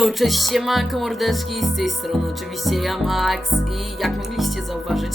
Yo, cześć, siemanko mordeczki, z tej strony oczywiście ja Max i jak mogliście zauważyć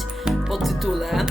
po tytule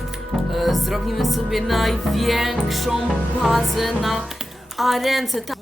e, zrobimy sobie największą bazę na arence. Ta...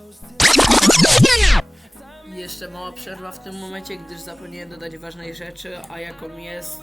Jeszcze mała przerwa w tym momencie, gdyż zapomniałem dodać ważnej rzeczy, a jaką jest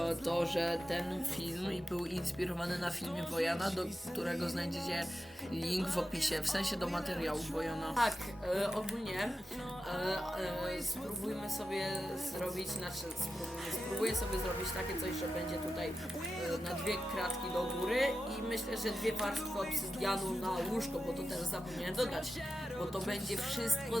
to, że ten film był inspirowany na filmie Wojana, do którego znajdziecie link w opisie, w sensie do materiału Wojana. Tak, e, ogólnie e, e, spróbujmy sobie zrobić, znaczy spróbujmy, spróbuję sobie zrobić takie coś, że będzie tutaj e, na dwie kratki do góry i myślę, że dwie warstwy obsydianu na łóżko, bo to też zapomniałem dodać, bo to będzie wszystko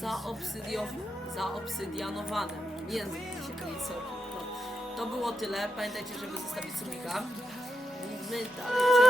zaobsydio, zaobsydianowane. Język mi się myli, sorry. To było tyle, pamiętajcie, żeby zostawić subika. My dalej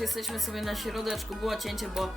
jesteśmy sobie na środeczku, było cięcie, bo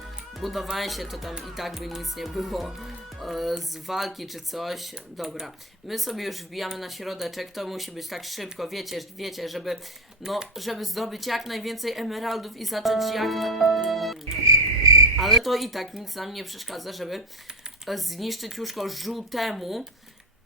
budowałem się, to tam i tak by nic nie było e, z walki czy coś. Dobra, my sobie już wbijamy na środeczek, to musi być tak szybko, wiecie, wiecie, żeby, no, żeby zdobyć jak najwięcej emeraldów i zacząć jak... Ale to i tak nic nam nie przeszkadza, żeby e, zniszczyć łóżko żółtemu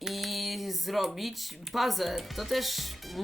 i zrobić bazę. To też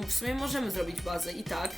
w sumie możemy zrobić bazę i tak.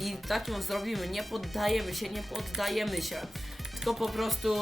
I tak ją zrobimy. Nie poddajemy się, nie poddajemy się. Tylko po prostu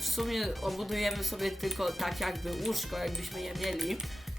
w sumie obudujemy sobie tylko tak jakby łóżko, jakbyśmy je mieli.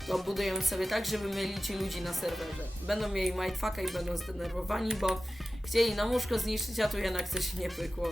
To budujemy sobie tak, żeby mylić ludzi na serwerze. Będą mieli mindfucka i będą zdenerwowani, bo chcieli nam łóżko zniszczyć, a tu jednak coś nie pykło.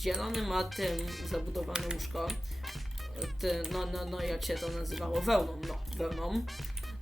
Zielony ma tym zabudowane łóżko. Ty, no, no, no, jak się to nazywało? Wełną, no, wełną.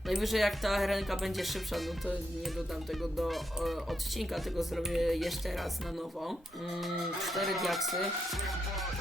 Najwyżej jak ta ręka będzie szybsza, no to nie dodam tego do e, odcinka, tylko zrobię jeszcze raz na nowo. Mm, cztery diaksy.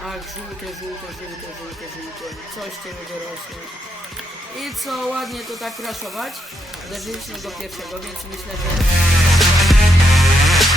A, żółte, żółte, żółte, żółte, żółte. Coś ciemnego rośnie. I co, ładnie to tak raszować. Uderzyliśmy do pierwszego, więc myślę, że...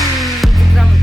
Mm, Wygramy.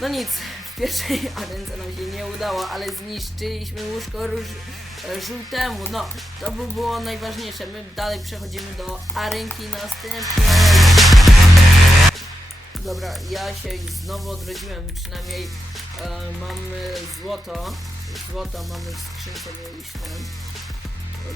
No nic, w pierwszej arence nam się nie udało, ale zniszczyliśmy łóżko róż, żółtemu. No, to by było najważniejsze. My dalej przechodzimy do arenki następnej. Dobra, ja się znowu odrodziłem, przynajmniej e, mamy złoto. Złoto mamy w skrzynce mieliśmy.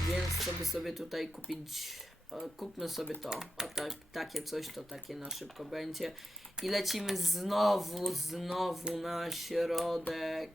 Więc sobie sobie tutaj kupić. e, Kupmy sobie to. O tak, takie coś to takie na szybko będzie. I lecimy znowu, znowu na środek.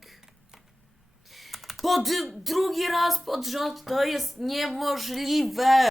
Pod drugi raz pod rząd to jest niemożliwe!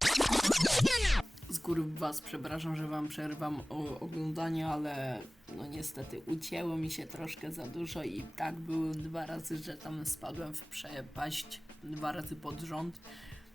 Z góry was przepraszam, że wam przerwam oglądanie, ale no niestety ucięło mi się troszkę za dużo i tak było dwa razy, że tam spadłem w przepaść dwa razy pod rząd.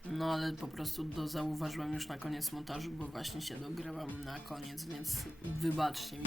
No ale po prostu do zauważyłem już na koniec montażu, bo właśnie się dogrywam na koniec, więc wybaczcie mi.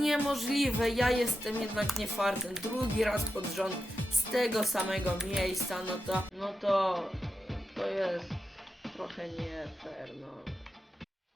Niemożliwe, ja jestem jednak nie fartem. Drugi raz pod rząd z tego samego miejsca, no to, no to, to jest trochę nie fair, no.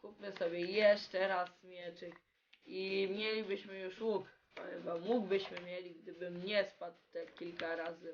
Kupmy sobie jeszcze raz mieczyk i mielibyśmy już łuk. Chyba mógłbyśmy mieli, gdybym nie spadł te kilka razy.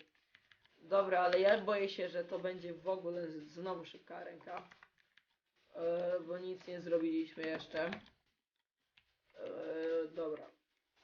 Dobra, ale ja boję się, że to będzie w ogóle znowu szybka ręka. E, bo nic nie zrobiliśmy jeszcze. Dobra.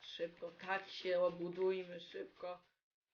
Szybko, tak się obudujmy, szybko.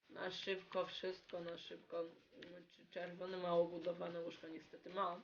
Na szybko, wszystko na szybko. Mm, Czy czerwony ma obudowane łóżko? Niestety ma.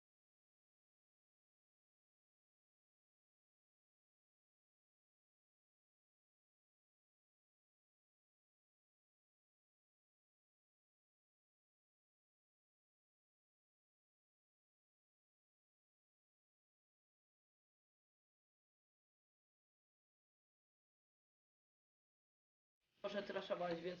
Poszedł raszować, więc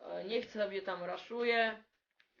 e, niech sobie tam raszuje.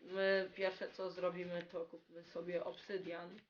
My pierwsze co zrobimy to kupmy sobie obsydian.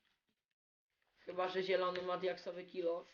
Chyba, że zielony ma diaksowy kilof,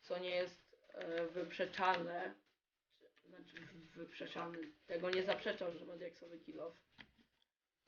co nie jest e, wyprzeczalne. Znaczy wyprzeczalny. Tego nie zaprzeczał, że ma diaksowy kilof.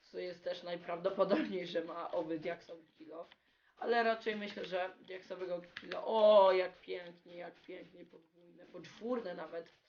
Co jest też najprawdopodobniej, że ma owy diaksowy kilof. Ale raczej myślę, że diaksowego kilo. O, jak pięknie, jak pięknie, podwójne, podwórne nawet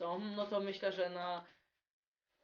są. No to myślę, że na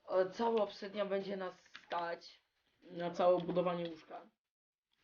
e, całą obsydia będzie nas stać. Na całe budowanie łóżka.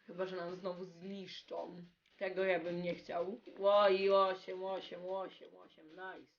Chyba, że nam znowu zniszczą. Tego ja bym nie chciał. Oj, 8, 8, 8, 8, nice.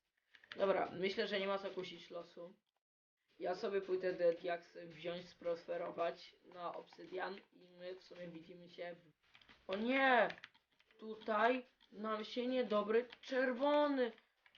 Dobra, myślę, że nie ma co kusić losu. Ja sobie pójdę diaksy wziąć, sprosferować na obsydian i my w sumie widzimy się. O nie! Tutaj nam się niedobry czerwony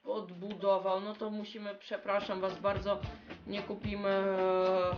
podbudował. No to musimy, przepraszam was bardzo, nie kupimy... e,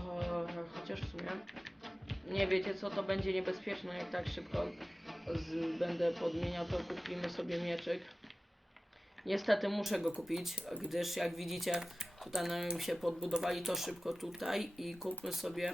Chociaż w sumie nie wiecie co, to będzie niebezpieczne jak tak szybko z, będę podmieniał, to kupimy sobie mieczyk. Niestety muszę go kupić, gdyż jak widzicie tutaj nam się podbudowali to szybko tutaj i kupmy sobie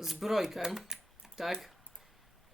zbrojkę, tak?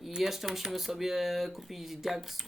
I jeszcze musimy sobie kupić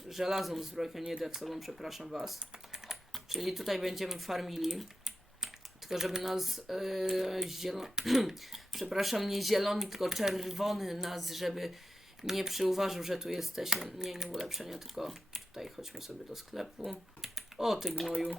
żelazną zbrojkę, nie diaksową, przepraszam was. Czyli tutaj będziemy farmili. Tylko żeby nas yy, zielony, przepraszam, nie zielony, tylko czerwony nas, żeby nie przyuważył, że tu jesteśmy. Nie, nie ulepszenia, tylko tutaj chodźmy sobie do sklepu. O ty gnoju.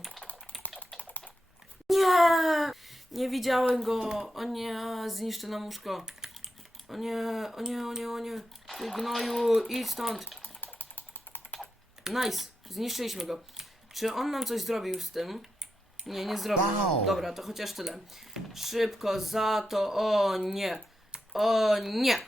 Nie! Nie widziałem go. O nie, zniszczy nam łóżko. O nie, o nie, o nie, o nie. Ty gnoju, idź stąd. Nice, zniszczyliśmy go. Czy on nam coś zrobił z tym? Nie, nie zrobił. Wow. Dobra, to chociaż tyle. Szybko za to. O nie. O nie.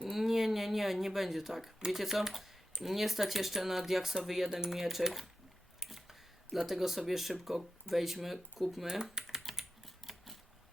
Nie, nie, nie, nie będzie tak. Wiecie co? Nie stać jeszcze na diaksowy jeden mieczyk. Dlatego sobie szybko wejdźmy, kupmy.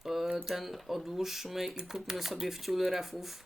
E, Ten odłóżmy i kupmy sobie wciół refów.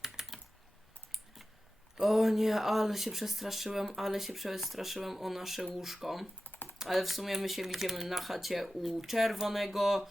O nie, ale się przestraszyłem, ale się przestraszyłem o nasze łóżko. Ale w sumie my się widzimy na chacie u czerwonego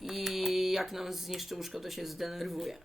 i jak nam zniszczy łóżko, to się zdenerwuje.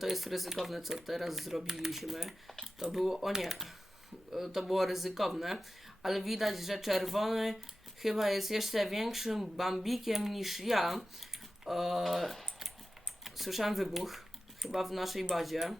To jest ryzykowne, co teraz zrobiliśmy. To było, o nie, to było ryzykowne, ale widać, że czerwony chyba jest jeszcze większym bambikiem niż ja. Słyszałem wybuch, chyba w naszej bazie.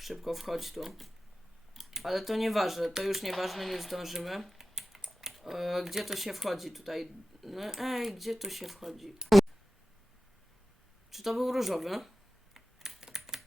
Szybko wchodź tu. Ale to nieważne, to już nieważne, nie zdążymy. E, gdzie to się wchodzi tutaj? No, ej, gdzie to się wchodzi? Czy to był różowy?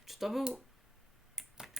Czy to był...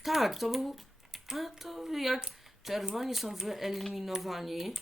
Tak, to był... A to jak czerwoni są wyeliminowani,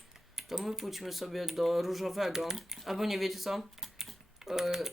to my pójdźmy sobie do różowego. Albo nie wiecie co? E,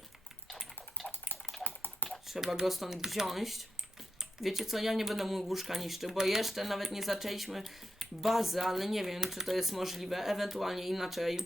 trzeba go stąd wziąć. Wiecie co, ja nie będę mógł łóżka niszczył, bo jeszcze nawet nie zaczęliśmy bazy, ale nie wiem, czy to jest możliwe. Ewentualnie inaczej.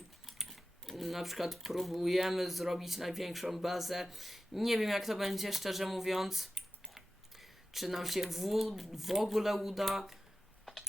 Na przykład próbujemy zrobić największą bazę. Nie wiem, jak to będzie, szczerze mówiąc. Czy nam się w, w ogóle uda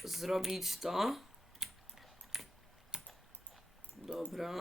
zrobić to. Dobra.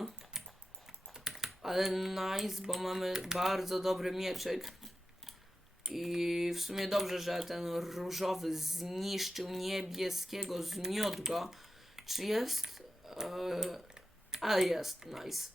Ale nice, bo mamy bardzo dobry mieczyk. I w sumie dobrze, że ten różowy zniszczył niebieskiego, zmiotł go. Czy jest? Eee, ale jest, nice.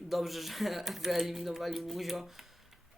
Dobrze, że wyeliminowali Łuzio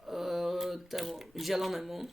eee, temu zielonemu.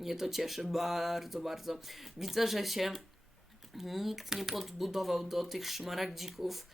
Mnie to cieszy bardzo, bardzo. Widzę, że się nikt nie podbudował do tych szmaragdzików,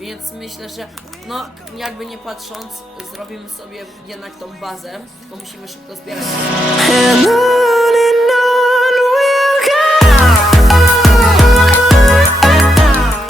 więc myślę, że no jakby nie patrząc, zrobimy sobie jednak tą bazę, tylko musimy szybko zbierać.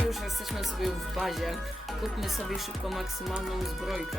Już jesteśmy sobie w bazie. Kupmy sobie szybko maksymalną zbrojkę.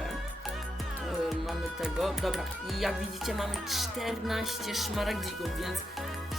Yy, mamy tego. Dobra, i jak widzicie mamy 14 szmaragdzików, więc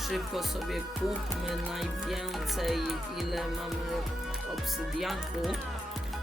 szybko sobie kupmy najwięcej, ile mamy obsydianku.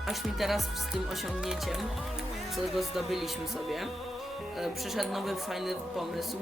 Aż mi teraz z tym osiągnięciem, co go zdobyliśmy sobie, yy, przyszedł nowy fajny pomysł.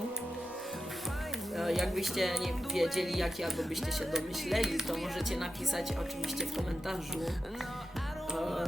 E, Jakbyście nie wiedzieli jaki, albo byście się domyśleli, to możecie napisać oczywiście w komentarzu.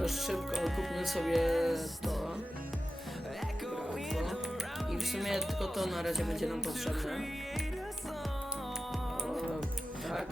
E, szybko kupmy sobie to. Sumie tylko to na razie będzie nam potrzebne. Tak,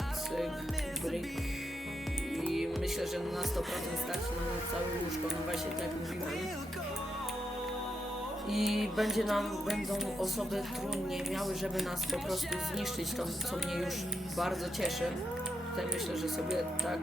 brick. I myślę, że na 100% stać nam na całe łóżko, no właśnie tak mówiłem. I będzie nam, będą osoby trudniej miały, żeby nas po prostu zniszczyć, to co mnie już bardzo cieszy. Tutaj myślę, że sobie tak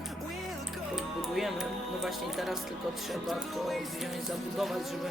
podbudujemy. No właśnie teraz tylko trzeba to wziąć, zabudować, żeby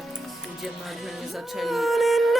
ludzie nagle nie zaczęli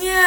Nie!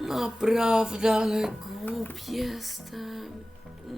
Naprawdę, ale głupi jestem.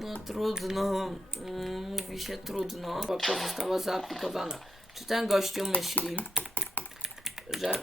No trudno, mm, mówi się trudno. Łapka została zaaplikowana. Czy ten gościu myśli, że...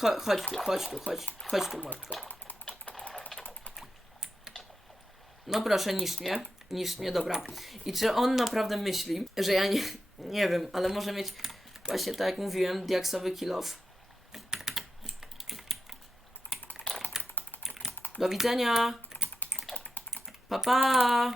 Cho, chodź tu, chodź tu, chodź, chodź tu matko. No proszę, niż mnie. Niż mnie, dobra. I czy on naprawdę myśli, że ja nie... Nie wiem, ale może mieć Właśnie tak jak mówiłem, diaksowy kill off. Do widzenia. Pa pa.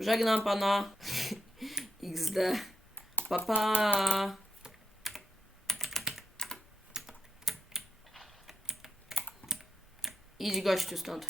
Żegnam pana. XD. Pa pa. Idź gościu stąd.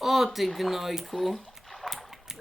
O ty gnojku.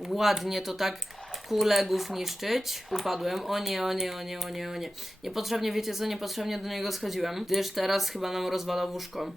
Ładnie to tak kolegów niszczyć. Upadłem. O nie, o nie, o nie, o nie, o nie. Niepotrzebnie, wiecie co, niepotrzebnie do niego schodziłem. Gdyż teraz chyba nam rozwala łóżko.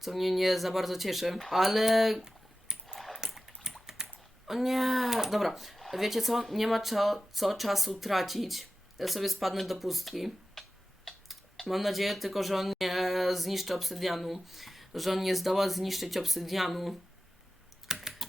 Co mnie nie za bardzo cieszy. Ale... O nie, dobra. Wiecie co? Nie ma co czasu tracić. Ja sobie spadnę do pustki. Mam nadzieję tylko, że on nie zniszczy obsydianu. Że on nie zdoła zniszczyć obsydianu.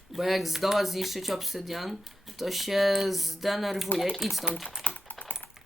Bo jak zdoła zniszczyć obsydian, to się zdenerwuje. Idź stąd.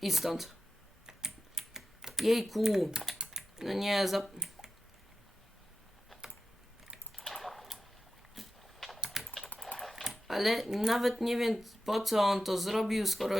Idź stąd. Jejku. No nie, za... Ale nawet nie wiem po co on to zrobił, skoro...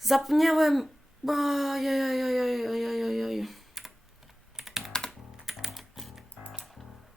Zapomniałem... Ajajajajajajajajaj.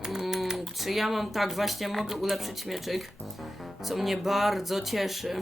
Mm, czy ja mam tak, właśnie mogę ulepszyć mieczyk, co mnie bardzo cieszy,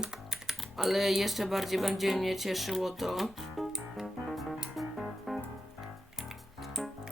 ale jeszcze bardziej będzie mnie cieszyło to.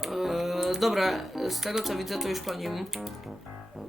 Eee, dobra, z tego co widzę to już po nim,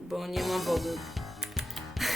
bo nie ma wody.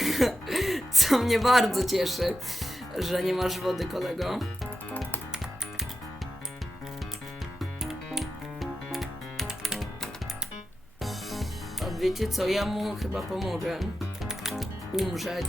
co mnie bardzo cieszy, że nie masz wody kolego. A wiecie co, ja mu chyba pomogę umrzeć.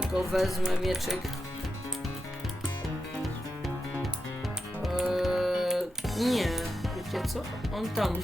Tylko wezmę mieczyk. Eee, nie, wiecie co? On tam.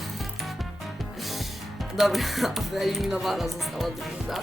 Dobra, wyeliminowana została drużyna.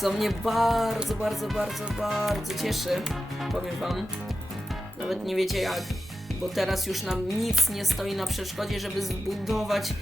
Co mnie bardzo, bardzo, bardzo, bardzo cieszy. Powiem wam. Nawet nie wiecie jak. Bo teraz już nam nic nie stoi na przeszkodzie, żeby zbudować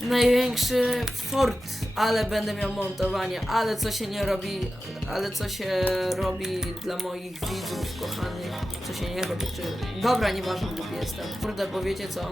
największy fort, ale będę miał montowanie, ale co się nie robi, ale co się robi dla moich widzów kochanych, co się nie robi, czy... Dobra, nieważne, głupi jestem. Kurde, bo wiecie co?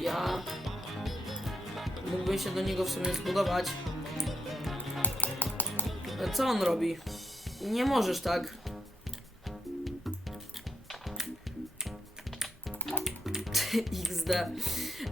Ja... Mógłbym się do niego w sumie zbudować. Co on robi? Nie możesz tak. XD.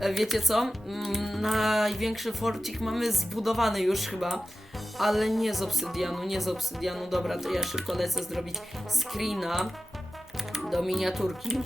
E, Wiecie co? Mm, Największy forcik mamy zbudowany już chyba, ale nie z obsydianu, nie z obsydianu. Dobra, to ja szybko lecę zrobić screena do miniaturki.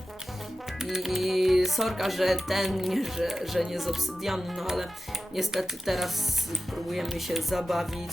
I sorka, że ten, że, że nie z obsydianu, no ale niestety teraz próbujemy się zabawić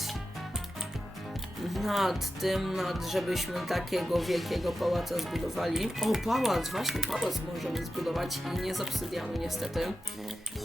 nad tym, nad żebyśmy takiego wielkiego pałaca zbudowali. O, pałac, właśnie pałac możemy zbudować i nie z obsydianu niestety.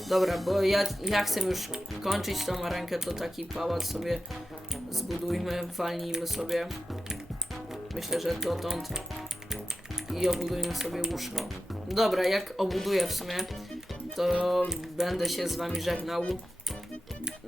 Dobra, bo ja, ja chcę już kończyć tą arenkę, to taki pałac sobie zbudujmy, walnijmy sobie. Myślę, że dotąd i obudujmy sobie łóżko. Dobra, jak obuduję w sumie, to będę się z wami żegnał.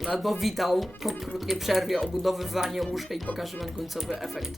Albo witał po krótkiej przerwie obudowywanie łóżka i pokażę wam końcowy efekt.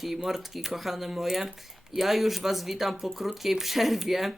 Ci mordki kochane moje, ja już was witam po krótkiej przerwie,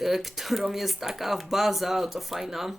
e, którą jest taka baza, to fajna.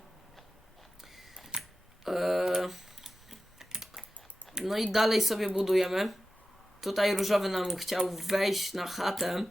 E, no i dalej sobie budujemy. Tutaj różowy nam chciał wejść na chatę,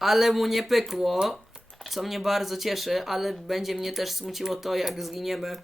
ale mu nie pykło, co mnie bardzo cieszy, ale będzie mnie też smuciło to, jak zginiemy,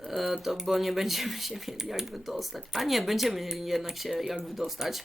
e, to bo nie będziemy się mieli jak wydostać. A nie, będziemy mieli jednak się jak wydostać,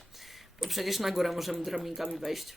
bo przecież na górę możemy drabinkami wejść.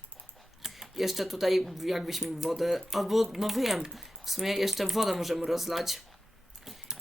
Jeszcze tutaj jakbyśmy wodę, albo no wiem, w sumie jeszcze wodę możemy rozlać.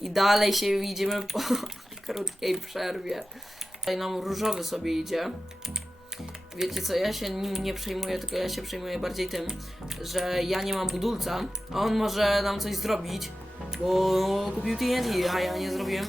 I dalej się widzimy po krótkiej przerwie. Tutaj nam różowy sobie idzie. Wiecie co, ja się nim nie przejmuję, tylko ja się przejmuję bardziej tym, że ja nie mam budulca, a on może nam coś zrobić, bo kupił TNT, a ja nie zrobiłem.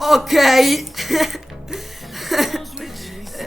Okej, chasing.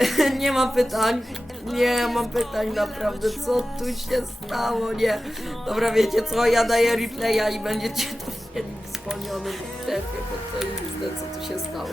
nie ma pytań. Nie mam pytań naprawdę, co tu się stało, nie. Dobra, wiecie co, ja daję replaya i będziecie to mieli w wspomnianym trefie, bo to jest co tu się stało.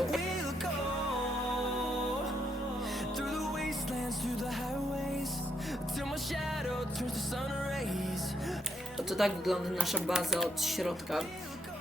To tak wygląda nasza baza od środka.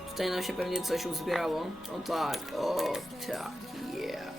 Tutaj nam się pewnie coś uzbierało. O tak, o tak, yeah.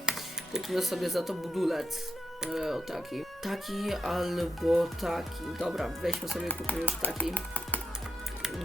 Kupmy sobie za to budulec. E, o taki. Taki albo taki. Dobra, weźmy sobie, kupmy już taki.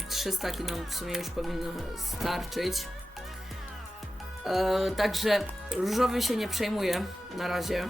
Trzy staki nam w sumie już powinno starczyć. E, także różowy się nie przejmuje na razie.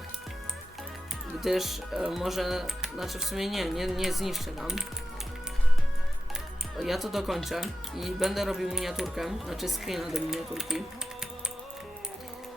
Gdyż e, może, znaczy w sumie nie, nie, nie zniszczy nam. Ja to dokończę i będę robił miniaturkę, znaczy screena do miniaturki.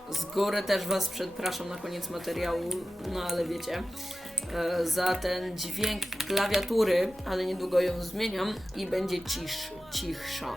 Z góry też Was przepraszam na koniec materiału, no ale wiecie, e, za ten dźwięk klawiatury, ale niedługo ją zmieniam i będzie cisz, cichsza.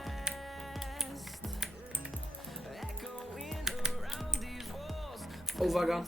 Uwaga.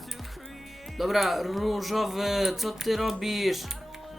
Dobra, różowy, co ty robisz?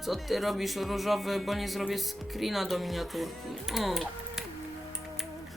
Co ty robisz, różowy, bo nie zrobię screena do miniaturki. O.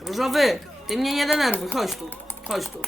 Różowy, ty mnie nie denerwuj, chodź tu, chodź tu.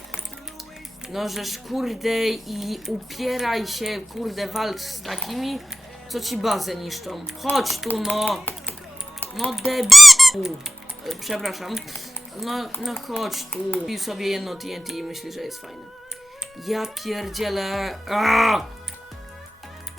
No żeż kurde i upieraj się, kurde, walcz z takimi, co ci bazę niszczą. Chodź tu, no. No debilu. E, Przepraszam. No, no chodź tu. Pił sobie jedno TNT i myśli, że jest fajny. Ja pierdzielę. Aaaa!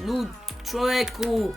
Lud, człowieku!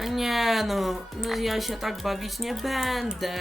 A nie no, no ja się tak bawić nie będę.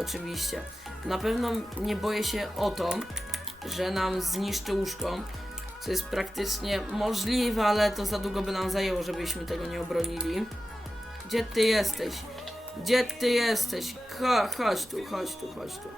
Oczywiście. Na pewno nie boję się o to, że nam zniszczy łóżko, co jest praktycznie możliwe, ale to za długo by nam zajęło, żebyśmy tego nie obronili. Gdzie ty jesteś? Gdzie ty jesteś? Cho, chodź tu, chodź tu, chodź tu.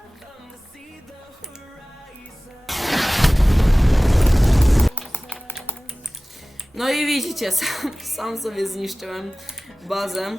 No i widzicie, sam, sam sobie zniszczyłem bazę.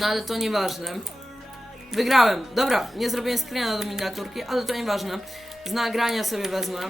No ale to nieważne. Wygrałem. Dobra, nie zrobiłem screena do miniaturki, ale to nieważne. Z nagrania sobie wezmę.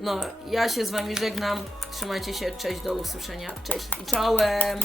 No, ja się z wami żegnam. Trzymajcie się, cześć, do usłyszenia. Cześć i czołem.